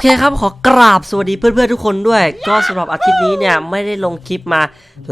เคครับขอกราบสวัสดีเพื่อนๆทุกคนด้วย ก็สำหรับอาทิตย์นี้เนี่ยไม่ได้ลงคลิปมา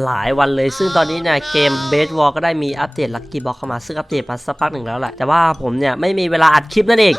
หลายวันเลย ซึ่งตอนนี้เนี่ยเกมเบสวอลก็ได้มีอัปเดตลักกี้บ็อกเข้ามาซึ่งอัปเดตมาสักพักหนึ่งแล้วแหละ แต่ว่าผมเนี่ยไม่มีเวลาอัดคลิปนั่นเอง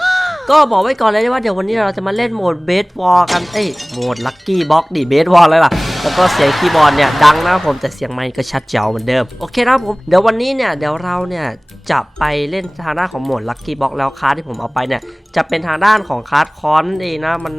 ก็บอกไว้ก่อนเลยว่าเดี๋ยววันนี้เราจะมาเล่นโหมดเบสวอลกัน เอ้ยโหมดลักกี้บ็อกดิเบสวอลเลยล่ะ แล้วก็เสียงคีย์บอร์ดเนี่ยดังนะครับผมแต่เสียงไมค์ก็ชัดเจ๋วเหมือนเดิมโอเคนะครับผมเดี๋ยววันนี้เนี่ยเดี๋ยวเราเนี่ยจะไปเล่นทางด้านของโหมดลั c กี้บ็อกแล้วคาร์ดที่ผมเอาไปเนี่ยจะเป็นทางด้านของคาร์ดคอนเองนะมัน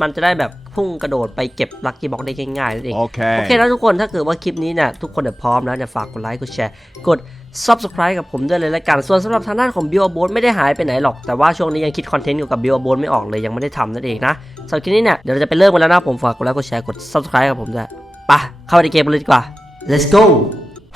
มันจะได้แบบพุ่งกระโดดไปเก็บลั c กี้บ็อกได้ง่ายๆนั่นเองโอเค Okay. แล้วทุกคนถ้าเกิดว่าคลิปนี้เนี่ยทุกคนเดี๋ยวพร้อมแล้วเนี่ยฝากกดไลค์กดแชร์กด subscribe กับผมด้วยเลยละกัน ส่วนสำหรับทางด้านของ b ิ l โบ a ไม่ได้หายไปไหนหรอก แต่ว่าช่วงนี้ยังคิดคอนเทนต์เกี่ยวกับ b ิ l โบ a ไม่ออกเลยยังไม่ได้ทำนั่นเองนะสำหรับคลิปนี้เนี่ยเดี๋ยวเราจะไปเริ่มกันแล้วนะผมฝากกดไลค์กดแชร์กด subscribe กับผมด้วยไปเข้าไปในเกมกันเลยดีกว่า let's go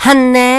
ฮันแน่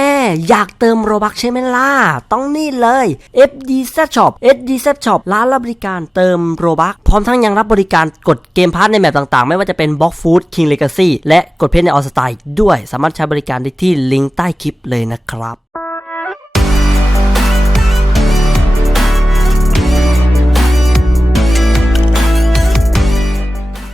อยากเติมโรบักใช่ไหมล่ะ ต้องนี่เลย FD z Shop FD z Shop ร้านรับบริการเติมโรบักพร้อมทั้งยังรับบริการกดเกมพาร์ทในแมปต่างๆ ไม่ว่าจะเป็น Box Food King Legacy และกดเพชรในออสไตล์ด้วย สามารถใช้บริการได้ที่ลิงก์ใต้คลิปเลยนะครับ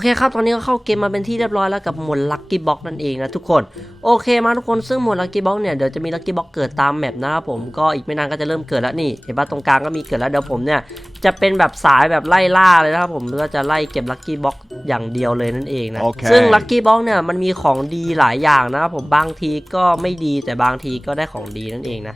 เคครับตอนนี้ก็เข้าเกมมาเป็นที่เรียบร้อยแล้วกับหมวด Lucky Box นั่นเองนะทุกคนโอเคมาทุกคนซึ่งหมวด Lucky Box เนี่ยเดี๋ยวจะมี Lucky Box เกิดตามแมปนะครับผมก็อีกไม่นานก็จะเริ่มเกิดแล้วนี่เห็นป่ะตรงกลางก็มีเกิดแล้วเดี๋ยวผมเนี่ยจะเป็นแบบสายแบบไล่ล่าเลยนะครับผมก็จะไล่เก็บ Lucky Box อกอย่างเดียวเลยนั่นเองนะโอเคซึ่ง Lucky Box เนี่ยมันมีของดีหลายอย่างนะครับผมบางทีก็ไม่ดีแต่บางทีก็ได้ของดีนั่นเองนะ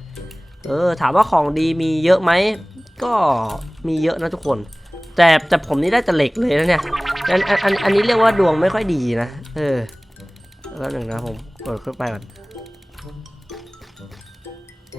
เออถามว่าของดีมีเยอะไหมก็มีเยอะนะทุกคน แต่แต่ผมนี่ได้แต่เหล็กเลยนะเนี่ย อันอันอันอันนี้เรียกว่าดวงไม่ค่อยดีนะ เออแล้วหนึ่งนะผมกดขึ้นไปก่อน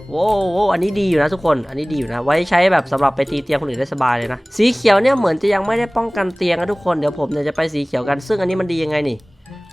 โว้วโวอันนี้ดีอยู่นะทุกคน อันนี้ดีอยู่นะ ไว้ใช้แบบสำหรับไปตีเตียงคนอื่นได้สบายเลยนะ สีเขียวเนี่ยเหมือนจะยังไม่ได้ป้องกันเตียงนะทุกคน เดี๋ยวผมเนี่ยจะไปสีเขียวกัน ซึ่งอันนี้มันดียังไงนี่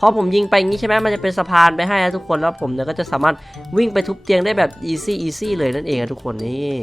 พอผมยิงไปอย่างนี้ใช่ไหมมันจะเป็นสะพานไปให้นะทุกคน แล้วผมเนี่ยก็จะสามารถวิ่งไปทุบเตียงได้แบบ easy easy เลยนั่นเองนะทุกคนนี่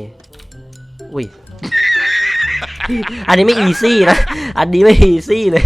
อุ้ย อันนี้ไม่ easy นะ อันนี้ไม่ easy เลย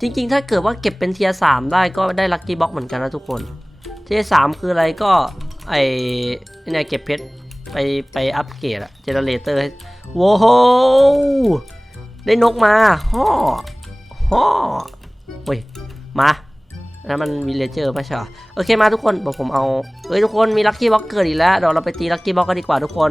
จริงๆ ถ้าเกิดว่าเก็บเป็นเทียสามได้ก็ได้ลัคกี้บ็อกเหมือนกันนะทุกคน เทียสามคืออะไรก็ไอเนี่ยเก็บเพชรไปไปอัปเกรดอะเจเนเรเตอร์โว้โหได้นกมาฮ่อฮ่อเฮ้ย มาแล้วมันวิลเลเจอร์ไม่ใช่เหรอโอเคมาทุกคนบอกผมเอาเอ้ยทุกคนมีลัคกี้บ็อกเกิดอีกแล้วเดี๋ยวเราไปตีลัคกี้บ็อกกันดีกว่าทุกคน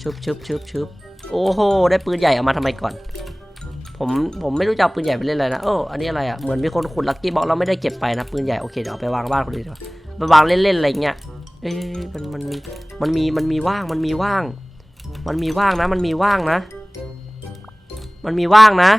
ชุบชุบชุบชุบ โอ้โห ได้ปืนใหญ่ออกมาทำไมก่อน ผมผมไม่รู้จะเอาปืนใหญ่ไปเล่นอะไรนะเอออันนี้อะไรอะเหมือนมีคนขุดลัคกี้บ็อกเราไม่ได้เก็บไปนะปืนใหญ่โอเคเดี๋ยวเอาไปวางบ้านคนอื่นดีกว่าไปวางเล่นๆอะไรเงี้ยเอ้ยมันมันมีมันมีมันมีว่างมันมีว่าง มันมีว่างนะ มันมีว่างนะ มันมีว่างนะ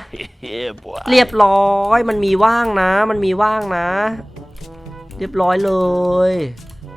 Yeah, boy. เรียบร้อยมันมีว่างนะ มันมีว่างนะ เรียบร้อยเลย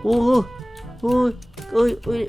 อู้หูอุ้ยอุ้ยอุ้ย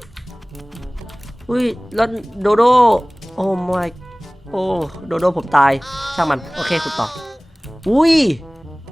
อุ้ยแล้วโดโดโอ้ไม่โอ้โดโดผมตายช่างมัน โอเคขุดต่อ อุ้ย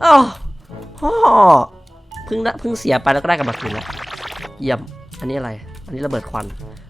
อ้าวฮ่อเพิ่งได้เพิ่งเสียไปแล้วก็ได้กลับมาคืนแล้วเยี่ยมอันนี้อะไร อันนี้ระเบิดควัน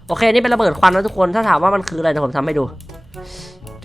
โอเคนี่เป็นระเบิดควันนะทุกคนถ้าถามว่ามันคืออะไรเดี๋ยวผมทำให้ดู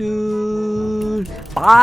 ดูปลา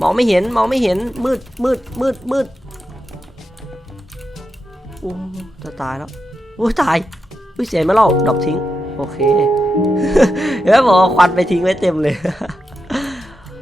มองไม่เห็นมองไม่เห็นมืดมืดมืดมืดโอ้จะตายแล้วโอ้ตาย อุ้ยเสียไม่เล่าดอกทิ้ง โอเคเฮ้ยบอกว่าควันไปทิ้งไว้เต็มเลย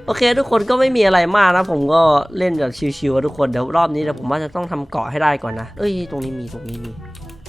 โอเค ทุกคนก็ไม่มีอะไรมากนะ ผมก็เล่นแบบชิวๆทุกคนเดี๋ยวรอบนี้เดี๋ยวผมว่าจะต้องทำเกาะให้ได้ก่อนนะเอ้ยตรงนี้มีตรงนี้มี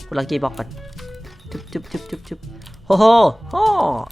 คุณลักกี้บอกกันจุ๊บจุ๊บจุ๊บจุ๊บจุ๊บโอ้โหโอ้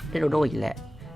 ได้โดโดอีกแล้ว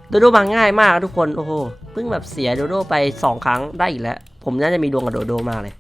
โดโดมาง่ายมากทุกคนโอ้โหเพิ่งแบบเสียโดโดไป 2 ครั้งได้อีกแล้ว ผมน่าจะมีดวงกับโดโดมากเลย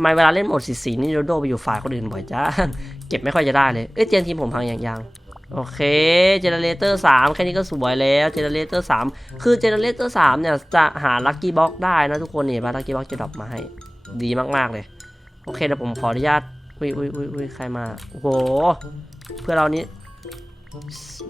ำไมเวลาเล่นโหมดสีสีนี่โดโดไปอยู่ฝ่ายคนอื่นบ่อยจ้าเก็บไม่ค่อยจะได้เลย เอ้ยเตียงทีมผมพังอย่างยังโอเค เจเนเรเตอร์3แค่นี้ก็สวยแล้ว เจเนเรเตอร์3คือเจเนเรเตอร์3เนี่ยจะหาลัคกี้บ็อกได้นะทุกคนนี่มาลัคกี้บ็อกจะดรอปมาให้ ดีมากๆเลย โอเคเดี๋ยวผมขออนุญาต อุ้ยอุ้ยอุ้ยอุ้ยใครมา โอ้โห เพื่อเรานี้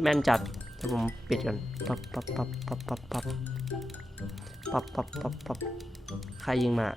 แม่นจัดเดี๋ยวผมปิดก่อนปั๊บปั๊บปั๊บปั๊บปั๊บปั๊บปั๊บปั๊บปั๊บปั๊บ ใครยิงมา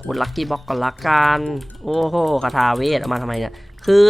กูลักกี้บ็อกก่อนละกัน โอ้โหคาถาเวทเอามาทำไมเนี่ย คือ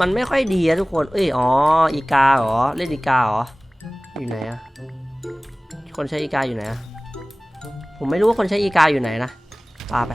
มันไม่ค่อยดีอะทุกคน เอ้ย อ๋อ อีกาเหรอ เล่นอีกาเหรอ อยู่ไหนอะคนใช้อีกาอยู่ไหนอะผมไม่รู้ว่าคนใช้อีกาอยู่ไหนนะปาไป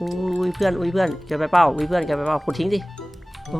อุ้ยเพื่อน อุ้ยเพื่อนเจะไปเป้า อุ้ยเพื่อนเจะไปเป้าขุดทิ้งดิโอ้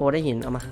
อ้ได้หินเอามา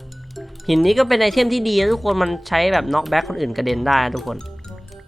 หินนี้ก็เป็นไอเทมที่ดีนะทุกคนมันใช้แบบน็อกแบ็คคนอื่นกระเด็นได้นะทุกคน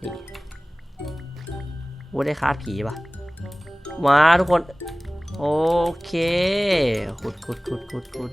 นี่โอ้ได้คาร์ดผีปะมาทุกคน โอเคขุดขุดขุดขุดขุด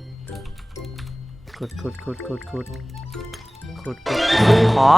ขุดขุดขุดขุดขุดขุดขุดขอ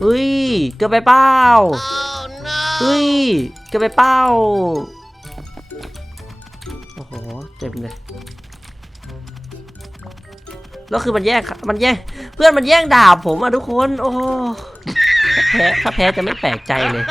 เฮ้ยเกือบไปเป้าเฮ้ยเกือบไปเป้าโอ้โหเต็มเลย แล้วคือมันแย่งมันแย่งเพื่อนมันแย่งดาบผมอะทุกคน โอ้โหถ้าแพ้ถ้าแพ้จะไม่แปลกใจเลย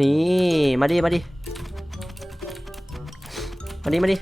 นี่มาดิมาดิมาดิมาดิ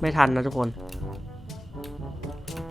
ไม่ทันนะทุกคน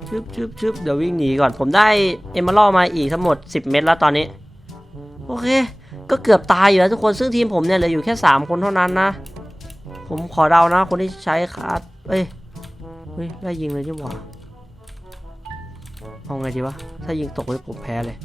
ชึบชึบชึบเดี๋ยววิ่งหนีก่อน ผมได้เอมเมอรัลมาอีกทั้งหมด 10 เม็ดแล้วตอนนี้ โอเค ก็เกือบตายอยู่แล้วทุกคนซึ่งทีมผมเนี่ยเหลืออยู่แค่ 3 คนเท่านั้นนะ ผมขอเดานะ คนที่ใช้คาร์ดเอ้ยเฮ้ยได้ยิงเลยนี่หว่าเอาไงดีวะ ถ้ายิงตกเลยผมแพ้เลย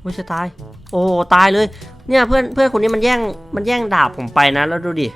ไม่จะตาย โอ้ตายเลย เนี่ยเพื่อนเพื่อนคนนี้มันแย่งมันแย่งดาบผมไปนะ แล้วดูดิ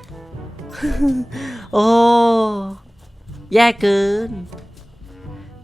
โอ้แย่เกิน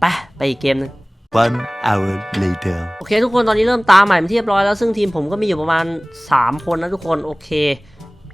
ไป ไปอีกเกมหนึง One hour later. โอเค ทุกคนตอนนี้เริ่มตาใหม่เป็นที่เรียบร้อยแล้วซึ่งทีมผมก็มีอยู่ประมาณ 3 คนนะทุกคนโอเค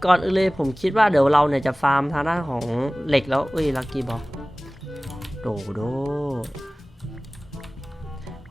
ก่อนอื่นเลยผมคิดว่าเดี๋ยวเราเนี่ยจะฟาร์มทางด้านของเหล็กแล้วเอ้ยลักกี้บอกโดโด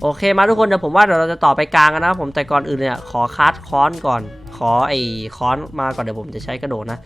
โอเคมาทุกคนเดี๋ยวผมว่าเดี๋ยวเราจะต่อไปกลางกันนะผมแต่ก่อนอื่นเนี่ยขอคัดค้อนก่อน ขอไอ้ค้อนมาก่อนเดี๋ยวผมจะใช้กระโดดนะ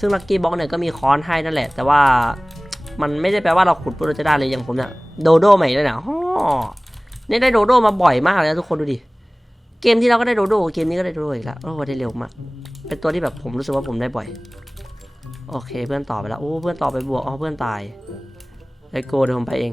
ซึ่งลักกี้บ็อกเนี่ยก็มีค้อนให้นั่นแหละ แต่ว่ามันไม่ได้แปลว่าเราขุดปุ๊บเราจะได้เลยอย่างผมเนี่ยโดโดใหม่เลยนี่ยฮ่อ นี่ได้โดโดมาบ่อยมากเลยนะทุกคนดูดิ เกมที่เราก็ได้โดโดเกมนี้ก็ได้โดโดอีกแล้วโอ้โหได้เร็วมาก เป็นตัวที่แบบผมรู้สึกว่าผมได้บ่อย โอเค เพื่อนต่อไปแล้ว โอ้ เพื่อนต่อไปบวก อ๋อ เพื่อนตายไอโกเดี๋ยวผมไปเอง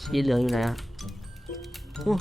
สีเหลืองอยู่ไหนอะอู้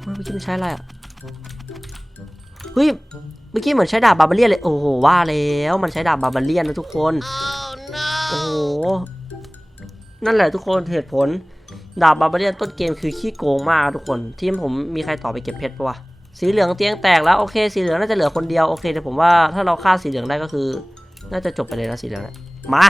เฮ้ยเมื่อกี้มันใช้อะไรอะเฮ้ย เมื่อกี้เหมือนใช้ดาบบาบาเลียนเลย โอ้โห ว่าแล้ว มันใช้ดาบบาบาเลียนนะทุกคน โอ้โห นั่นแหละทุกคนเหตุผล ดาบบาบาเลียนต้นเกมคือขี้โกงมากทุกคน ทีมผมมีใครต่อไปเก็บเพชรปะวะสีเหลืองเตียงแตกแล้วโอเคสีเหลืองน่าจะเหลือคนเดียวโอเคแต่ผมว่าถ้าเราฆ่าสีเหลืองได้ก็คือ น่าจะจบไปเลยนะสีเหลืองนะมา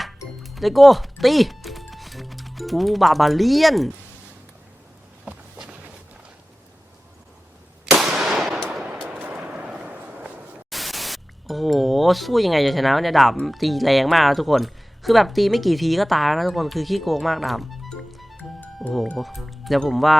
เลโก้ตีอูบาบาเลียนโอ้โห สู้ยังไงจะชนะเนี่ยดาบตีแรงมากทุกคน คือแบบตีไม่กี่ทีก็ตายแล้วนะทุกคนคือขี้โกงมากดาบ โอ้โห เดี๋ยวผมว่า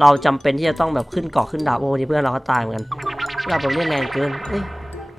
เราจำเป็นที่จะต้องแบบขึ้นเกาะขึ้นดาบโอ้โหนี่เพื่อนเราก็ตายเหมือนกันดาบผมเนี่ยแรงเกินเอ้ย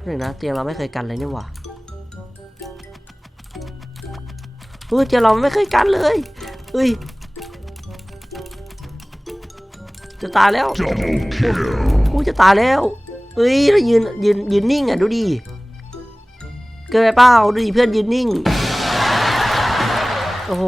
หนึ่งนะเตียงเราไม่เคยกันเลยนี่หว่าเฮ้ยเตียงเราไม่เคยกันเลยเฮ้ยจะตายแล้วกูจะตายแล้วเอ้ยเรายืนยืนยืนนิ่งอะดูดิเกินไปเปล่าดูดิเพื่อนยืนนิ่งโอ้โห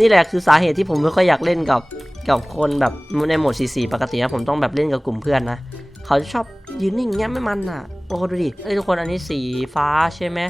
นี่แหละคือสาเหตุที่ผมไม่ค่อยอยากเล่นกับกับคนแบบในโหมด4-4ปกตินะผมต้องแบบเล่นกับกลุ่มเพื่อนนะเขาจะชอบยืนนิ่งเงี้ยไม่มันอะโอ้ดูดิเอ้ยทุกคนอันนี้สีฟ้าใช่ไหม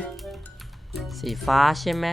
สีฟ้าใช่ไหม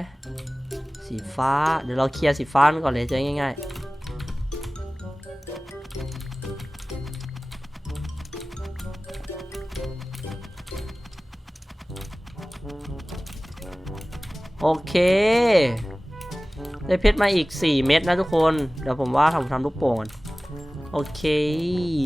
สีฟ้าเดี๋ยวเราเคลียร์สีฟ้ามันก่อนเลยจะง่ายๆ โอเค ได้เพชรมาอีก 4 เม็ดนะทุกคน เดี๋ยวผมว่าผมทำลูกโป่งก่อนโอเค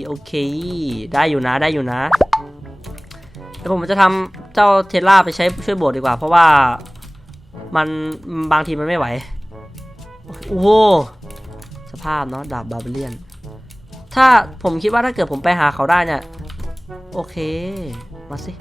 โอเค ได้อยู่นะ ได้อยู่นะเดี๋ยวผมจะทำเจ้าเทสลาไปใช้ช่วยโบสดีกว่า เพราะว่ามันบางทีมันไม่ไหว โอ้โห สภาพเนาะ ดาบบาเบเลียน ถ้าผมคิดว่าถ้าเกิดผมไปหาเขาได้เนี่ย โอเค มาสิ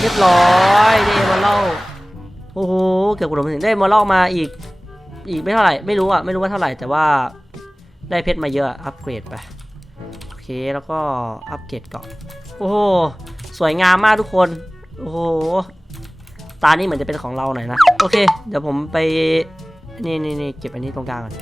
เรียบร้อยได้เอมาเล่าโอ้โหเกือบกระโดดมาถึงได้เอมาเล่ามาอีก อีกไม่เท่าไหร่ไม่รู้อะไม่รู้ว่าเท่าไหร่แต่ว่าได้เพชรมาเยอะอัปเกรดไปโอเคแล้วก็อัปเกรดเกาะโอ้โหสวยงามมากทุกคนโอ้โหตานี่เหมือนจะเป็นของเราหน่อยนะโอเค เดี๋ยวผมไปนี่นี่นี่เก็บอันนี้ตรงกลางก่อน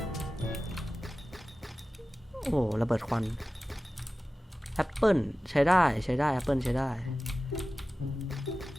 โอ้โหระเบิดควัน แอปเปิลใช้ได้ใช้ได้แอปเปิลใช้ได้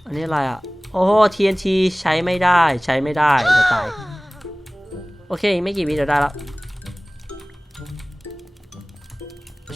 อันนี้อะไรอะ โอ้โห TNT ใช้ไม่ได้ใช้ไม่ได้เดี๋ยวตายโอเคไม่กี่วิเดี๋ยวได้แล้ว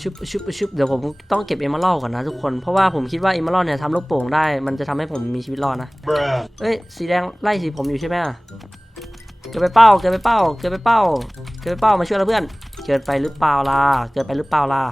ชุบชุบชุบเดี๋ยวผมต้องเก็บเอม r ร l ก่อนนะทุกคน เพราะว่าผมคิดว่าเอม r ร l เนี่ยทำลูกโป่งได้ มันจะทำให้ผมมีชีวิตรอดนะ เอ้ยสีแดงไล่สีผมอยู่ใช่ไหมอะเกินไปเป้าเกินไปเป้าเกินไปเป้าเกินไปเป้ามาช่วยเราเพื่อน เกินไปหรือเปล่าล่ะเกินไปหรือเปล่าล่ะ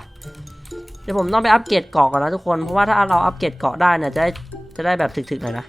ดี๋ยวผมต้องไปอัปเกรดเกาะก่อนนะทุกคน เพราะว่าถ้าเราอัปเกรดเกาะได้เนี่ยจะได้จะได้แบบถึกๆหน่อยนะ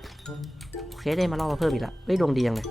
โอเคได้มาเล่ามาเพิ่มอีกละเฮ้ยดวงดียังเลย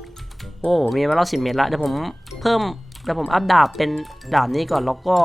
โอ้มีมาเล่าสิบเมตรละเดี๋ยวผมเพิ่มเดี๋ยวผมอัพดาบเป็นดาบนี้ก่อนแล้วก็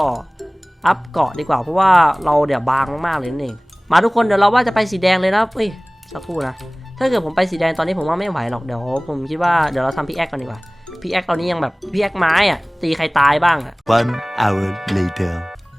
อัพเกาะดีกว่า เพราะว่าเราเดี๋ยวบางมากๆเลยนั่นเอง มาทุกคนเดี๋ยวเราว่าจะไปสีแดงเลยนะเอ้ยสักครู่นะ ถ้าเกิดผมไปสีแดงตอนนี้ผมว่าไม่ไหวหรอกเดี๋ยวผมคิดว่าเดี๋ยวเราทำพิกแอคกันดีกว่าพิกแอคตอนนี้ยังแบบพิกแอคไม้อะตีใครตายบ้างอะ One hour later.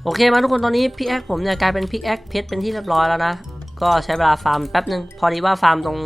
โอเคมาทุกคนตอนนี้พิกแอคผมเนี่ยกลายเป็นพิกแอคเพชรเป็นที่เรียบร้อยแล้วนะ ก็ใช้เวลาฟาร์มแป๊บนึง พอดีว่าฟาร์มตรง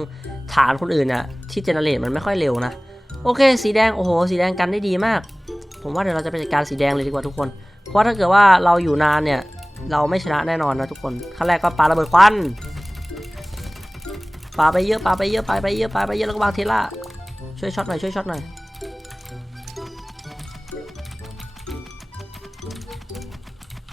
ฐานคนอื่นน่ะที่เจเนเรตมันไม่ค่อยเร็วนะ โอเค สีแดงโอ้โห สีแดงกันได้ดีมาก ผมว่าเดี๋ยวเราจะไปจัดการสีแดงเลยดีกว่าทุกคน เพราะถ้าเกิดว่าเราอยู่นานเนี่ยเราไม่ชนะแน่นอนนะทุกคนขั้นแรกก็ปาระเบิดควันปาไปเยอะปาไปเยอะปาไปเยอะปาไปเยอะแล้วก็วางเทล่าช่วยช็อตหน่อยช่วยช็อตหน่อย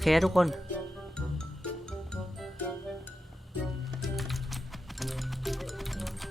เคทุกคน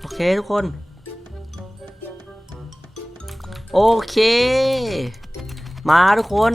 โอเคทุกคน โอเค มาทุกคน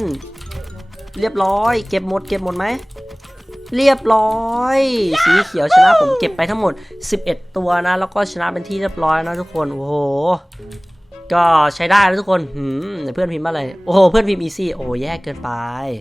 เรียบร้อย เก็บหมด เก็บหมดไหม เรียบร้อย สีเขียวชนะผมเก็บไปทั้งหมด 11 ตัวนะ แล้วก็ชนะเป็นที่เรียบร้อยนะทุกคน โอ้โห ก็ใช้ได้แล้วทุกคนหืมเพื่อนพิมพ์อะไร โอ้โห เพื่อนพิมพ์อีซี่ โอ้แย่เกินไป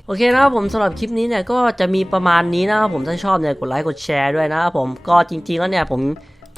โอเคนะครับผมสำหรับคลิปนี้เนี่ยก็จะมีประมาณนี้นะครับผมถ้าชอบเนี่ยกดไลค์กดแชร์ด้วยนะครับผม ก็จริงๆแล้วเนี่ยผม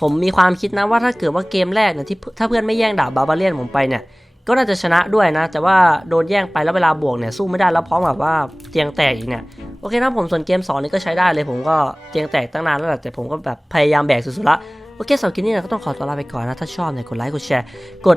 ผมมีความคิดนะว่าถ้าเกิดว่าเกมแรกเนี่ยที่ถ้าเพื่อนไม่แย่งดาบบาบาเลียนผมไปเนี่ยก็น่าจะชนะด้วยนะ แต่ว่าโดนแย่งไปแล้วเวลาบวกเนี่ยสู้ไม่ได้แล้วพร้อมแบบว่าเตียงแตกอีกเนี่ยโอเคนะผมส่วนเกม2นี่ก็ใช้ได้เลย ผมก็เตียงแตกตั้งนานแล้วแหละแต่ผมก็แบบพยายามแบกสุดๆละ โอเคสำหรับคลิปนี้นะก็ต้องขอตัวลาไปก่อนนะ ถ้าชอบเนี่ยกดไลค์กดแชร์ กด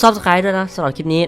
subscribe ด้วยนะสำหรับคลิปนี้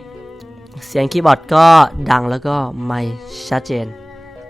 เสียงคีย์บอร์ดก็ดังแล้วก็ไม่ชัดเจน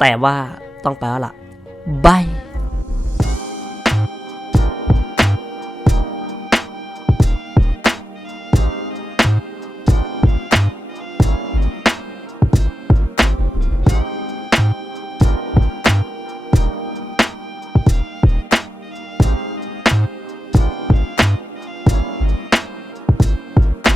แต่ว่าต้องไปแล้วล่ะบาย